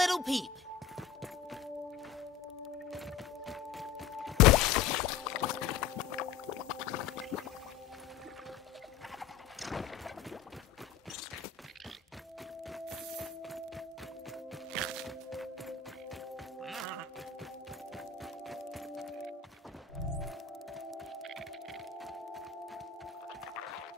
little peep.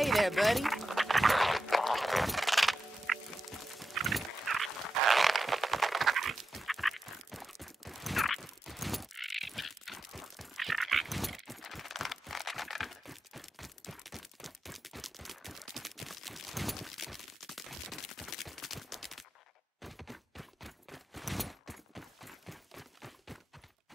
Hey there, buddy.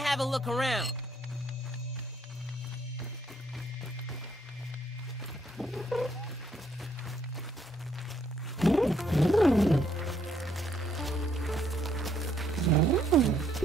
Gonna have a look around.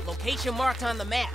Location marked on the map.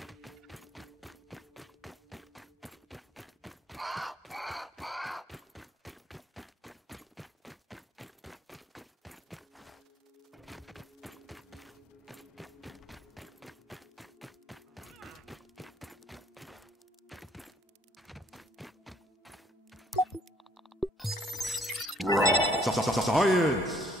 Science!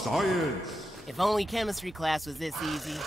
Science! If only chemistry class was this easy.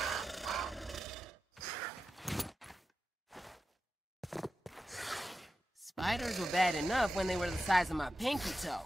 Spiders were bad enough when they were the size of my pinky toe.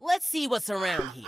Let's see what's around here.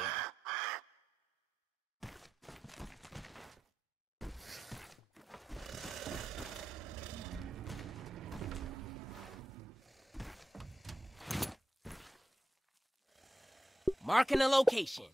Marking a location.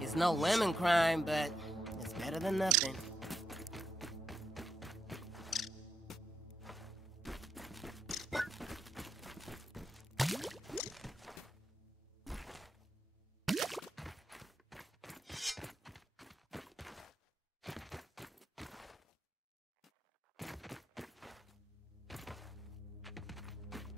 It's no lemon crime, but it's better than nothing.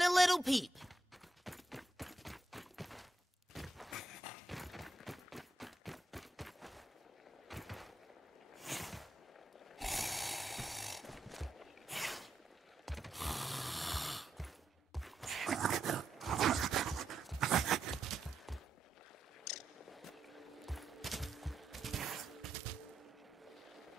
Having a little peep.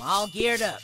I'm all geared up.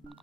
Thank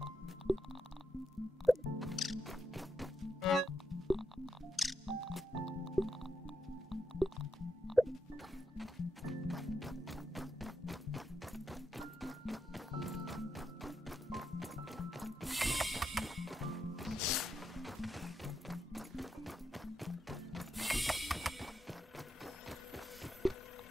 you.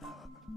That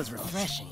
was refreshing.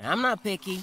I'm not picky.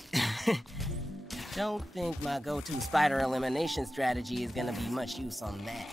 Don't think my go-to spider elimination strategy is gonna be much use on that.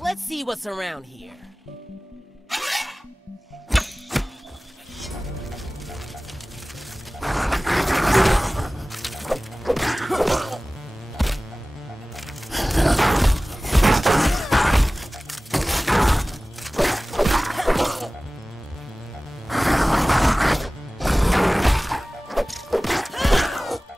Let's see what's around here.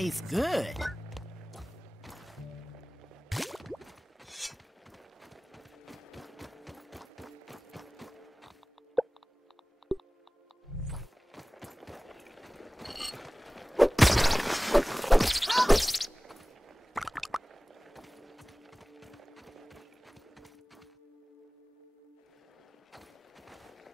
Tastes good.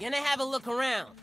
Gonna have a look around.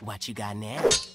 What you got now?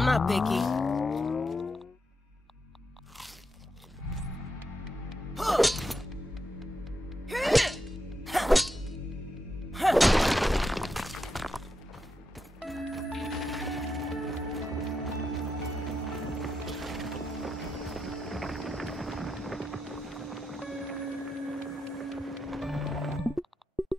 I'm not picky.